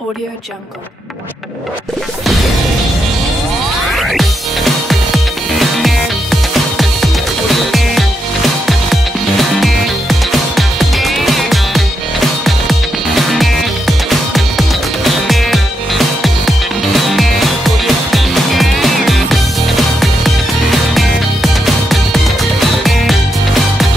Audio Jungle.